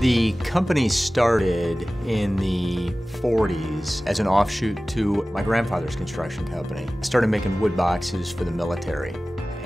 The company started in the 40s as an offshoot to my grandfather's construction company. Started making wood boxes for the military.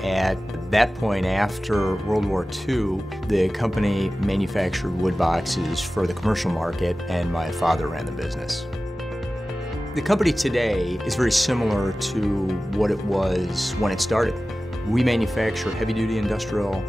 At that point, after World War II, the company manufactured wood boxes for the commercial market, and my father ran the business. The company today is very similar to what it was when it started. We manufacture heavy-duty industrial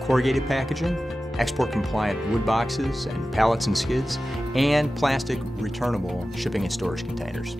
corrugated packaging, export compliant wood boxes and pallets and skids, and plastic returnable shipping and storage containers.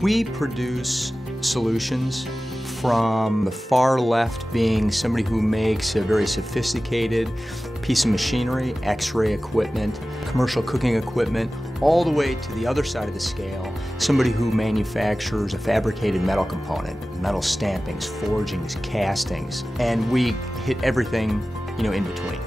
We produce solutions from the far left being somebody who makes a very sophisticated piece of machinery, x-ray equipment, commercial cooking equipment, all the way to the other side of the scale, somebody who manufactures a fabricated metal component, metal stampings, forgings, castings, and we hit everything, you know, in between.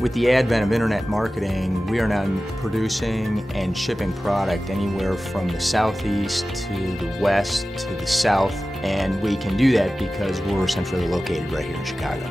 With the advent of internet marketing, we are now producing and shipping product anywhere from the southeast to the west to the south, and we can do that because we're centrally located right here in Chicago.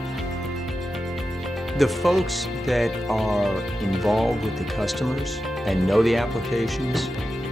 The folks that are involved with the customers and know the applications,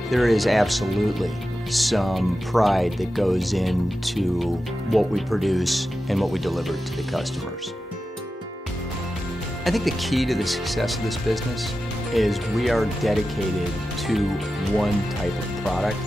there is absolutely some pride that goes into what we produce and what we deliver to the customers. I think the key to the success of this business is we are dedicated to one type of product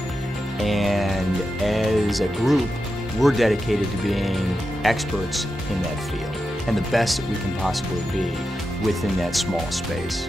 and as a group we're dedicated to being experts in that field and the best that we can possibly be within that small space.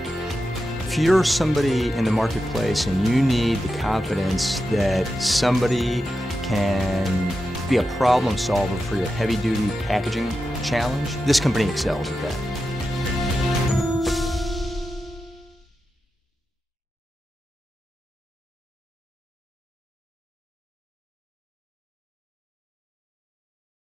If you're somebody in the marketplace and you need the confidence that somebody can be a problem solver for your heavy duty packaging challenge, this company excels at that.